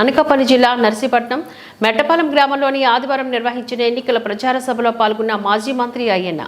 అనకాపల్లి జిల్లా నర్సీపట్నం మెట్టపాలెం గ్రామంలోని ఆదివారం నిర్వహించిన ఎన్నికల ప్రచార సభలో పాల్గొన్న మాజీ మంత్రి అయ్యన్న.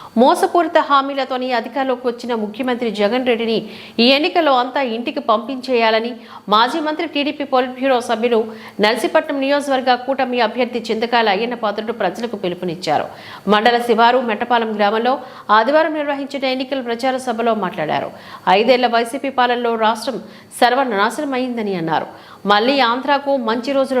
మోసపూరిత హామీలతోని అధికారంలోకి వచ్చిన ముఖ్యమంత్రి జగన్ రెడ్డిని ఈ ఎన్నికల్లో అంతా ఇంటికి పంపించేయాలని మాజీ మంత్రి టీడీపీ పోలిట్ బ్యూరో సభ్యులు నర్సీపట్నం నియోజకవర్గ కూటమి అభ్యర్థి చింతకాయల అయ్యన్న పాత్రుడు ప్రజలకు పిలుపునిచ్చారు. మండల శివారు మెట్టపాలెం గ్రామంలో ఆదివారం నిర్వహించిన ఎన్నికల ప్రచార సభలో మాట్లాడారు. ఐదేళ్ళ వైసీపీ పాలనలో రాష్ట్రం సర్వనాశనమైందని అన్నారు. మళ్ళీ ఆంధ్రాకు మంచి రోజులు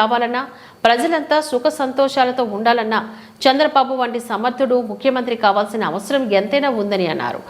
రావాలన్నా ప్రజలంతా సుఖ సంతోషాలతో ఉండాలన్నా చంద్రబాబు వంటి సమర్థుడు ముఖ్యమంత్రి కావాల్సిన అవసరం ఎంతైనా ఉందని అన్నారు.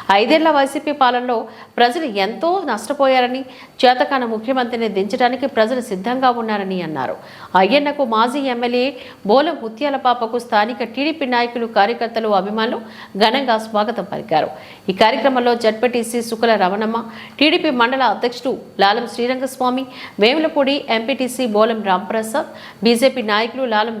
ఐదేళ్ళ వైసీపీ పాలనలో ప్రజలు ఎంతో నష్టపోయారని చేతకాన ముఖ్యమంత్రిని దించడానికి ప్రజలు సిద్ధంగా ఉన్నారని అన్నారు. అయ్యన్నకు మాజీ ఎమ్మెల్యే బోల ముత్యాల పాపకు స్థానిక టీడీపీ నాయకులు కార్యకర్తలు అభిమానులు ఘనంగా స్వాగతం పలికారు. ఈ కార్యక్రమంలో జడ్పటిసి సుకుల రమణమ్మ టీడీపీ మండల అధ్యక్షుడు లాలం శ్రీరంగస్వామి వేములపూడి ఎంపీటీసీ బోలం రాంప్రసాద్ బీజేపీ నాయకులు లాలం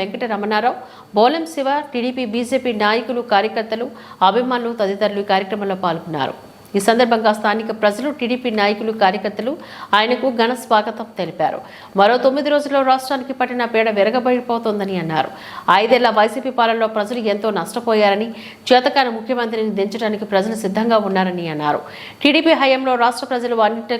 వెంకట రమణారావు బోలం శివ టీడీపీ బీజేపీ నాయకులు కార్యకర్తలు అభిమానులు తదితరులు ఈ కార్యక్రమంలో పాల్గొన్నారు. ఈ సందర్భంగా స్థానిక ప్రజలు టీడీపీ నాయకులు కార్యకర్తలు ఆయనకు ఘన స్వాగతం తెలిపారు. మరో తొమ్మిది రోజుల్లో రాష్ట్రానికి పట్టిన పీడ విరగబడిపోతోందని అన్నారు. ఐదేళ్ళ వైసీపీ పాలనలో ప్రజలు ఎంతో నష్టపోయారని చేతకాని ముఖ్యమంత్రిని దించడానికి ప్రజలు సిద్ధంగా ఉన్నారని అన్నారు. టీడీపీ హయాంలో రాష్ట్ర ప్రజలు అన్నింటి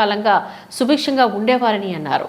కాలంగా సుభిక్షంగా ఉండేవారని అన్నారు.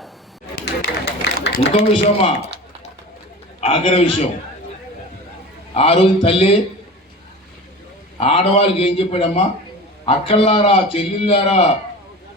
ఆ రోజు తల్లి ఆడవాళ్ళకి ఏం చెప్పాడమ్మా? అక్కల్లారా చెల్లెళ్ళారా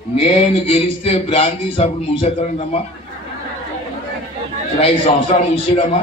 నేను గెలిస్తే బ్రాంతి సభలు మూసేస్తానంటమ్మా ఐదు సంవత్సరాలు మూసాడమ్మా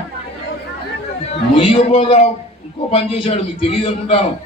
ముయ్యపోగా ఇంకో పని చేశాడు మీకు తెలియదు అనుకుంటాను.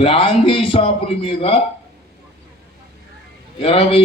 బ్రాంతి షాపుల మీద ఇరవై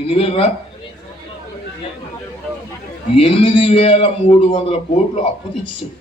ఎన్ని వేలరా? ఎనిమిది వేల మూడు వందల కోట్లు అప్పు తెచ్చాడు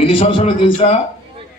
ఎన్ని సంవత్సరాలు తెలుసా?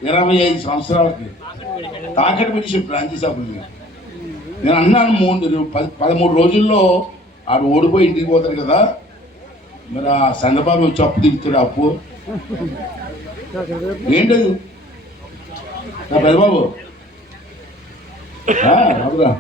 ఇరవై ఐదు సంవత్సరాలకి తాకటి పిలిచి బ్రాంచీ సభ్యులు నేను అన్నాను మూడు పది పదమూడు రోజుల్లో ఆడు ఓడిపోయి ఇంటికి పోతారు కదా. మరి ఆ చంద్రబాబు వచ్చి అప్పు తీరుతాడు అప్పు. ఏంటది? నా పెద్దబాబు రాబురా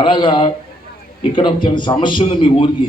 అలాగా ఇక్కడ ఒక చిన్న సమస్య ఉంది మీ ఊరికి.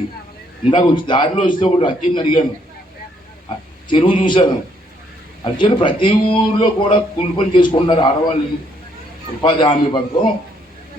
ఇందాక వచ్చి దారిలో వస్తే ఒకటి అర్జున్ అడిగాను. చెరువు చూశాను. అర్జున్ ప్రతి ఊర్లో కూడా కూలి పని చేసుకుంటున్నారు ఆడవాళ్ళు. ఉపాధి హామీ పథకం.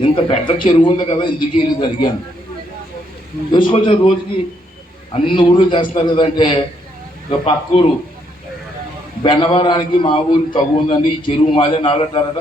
ఇంత పెద్ద చెరువు ఉంది కదా ఎందుకు చేయలేదు అడిగాను చేసుకొచ్చారు రోజుకి అన్ని ఊర్లు చేస్తున్నారు కదా అంటే ఇక పక్క ఊరు. బెన్నవరానికి మా ఊరికి తగు ఉందండి ఈ చెరువు మాదే నాలంటారట.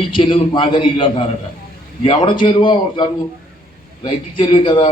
ఈ చెరువు మాదే ఇల్లు అంటారట ఎవడ చెరువో ఒక చెరువు రైతు చెరువు కదా.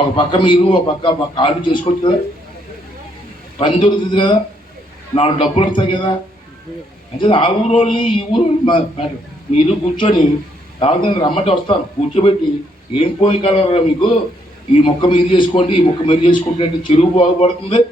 ఒక పక్క మీరు ఒక పక్క మా కాళ్ళు చేసుకోవచ్చు కదా పని దొరుకుతుంది కదా. నాలుగు డబ్బులు వస్తాయి కదా. అంటే ఆ ఊరు వాళ్ళని ఈ ఊరు మా- మీరు కూర్చొని కావాలంటే రమ్మంటే వస్తాను కూర్చోబెట్టి ఏం పోయి కలరా మీకు? ఈ మొక్క మీరు చేసుకోండి ఈ మొక్క మీరు చేసుకుంటే అంటే చెరువు బాగుపడుతుంది.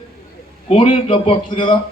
కూలి డబ్బు వస్తుంది కదా.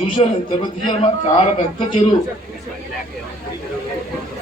చూశాను తిరుపతి చాలా పెద్ద చెరువు.